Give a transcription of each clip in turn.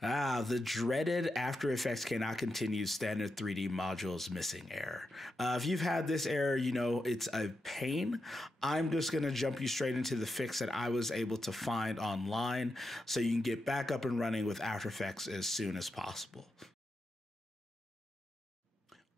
Ah, the dreaded After Effects cannot continue standard 3D modules missing error. Uh, if you've had this error, you know it's a pain. I'm just going to jump you straight into the fix that I was able to find online so you can get back up and running with After Effects as soon as possible.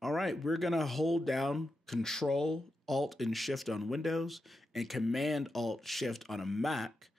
All right, we're going to hold down Control, Alt, and Shift on Windows and Command, Alt, Shift on a Mac,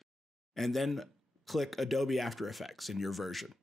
and then click Adobe After Effects in your version.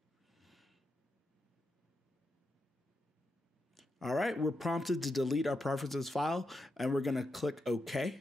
All right, we're prompted to delete our preferences file and we're gonna click OK.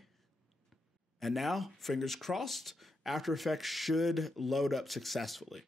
And now, fingers crossed, After Effects should load up successfully.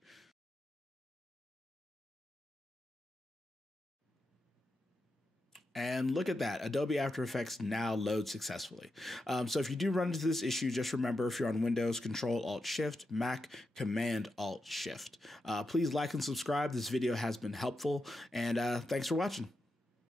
And look at that, Adobe After Effects now loads successfully. Um, so if you do run into this issue, just remember if you're on Windows, Control Alt Shift, Mac, Command Alt Shift. Uh, please like and subscribe. This video has been helpful, and uh, thanks for watching.